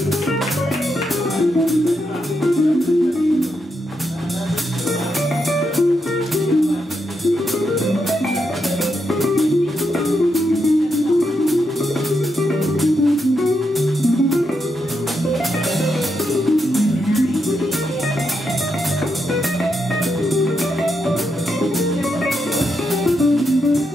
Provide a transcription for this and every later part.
Música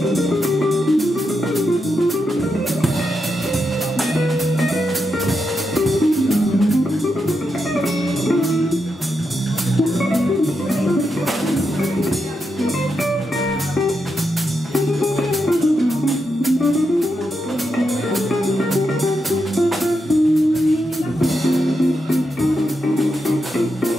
Música